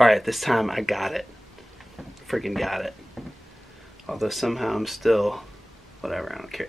Alright, this time I got it. Freaking got it. Although somehow I'm still. Whatever, I don't care.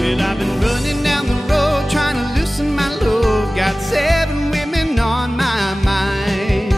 Well, I've been running down the road trying to loosen my load. Got seven women on my mind.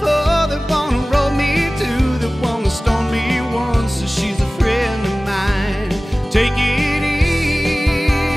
Four that wanna roll me, two that wanna stone me, one so she's a friend of mine. Take it easy,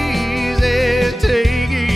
take it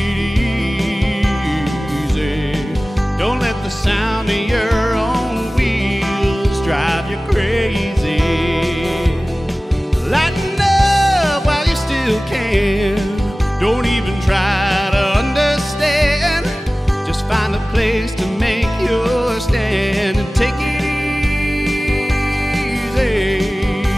easy. Don't let the sound of your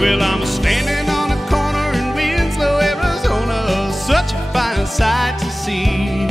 Well, I'm standing on a corner in Winslow, Arizona. Such a fine sight to see.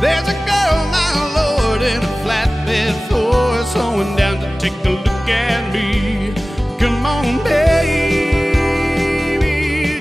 There's a girl, my lord, in a flatbed Ford, slowing down to take a look at me. Come on, baby,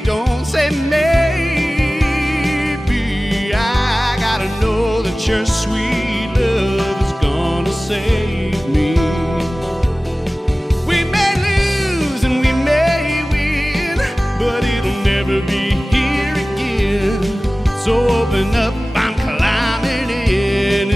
don't say maybe. I gotta know that your sweet Open up, I'm climbing in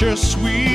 your sweet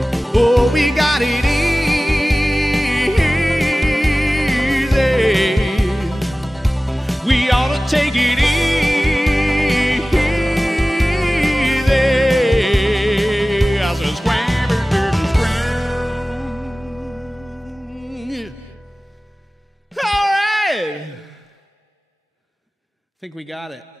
think we got it.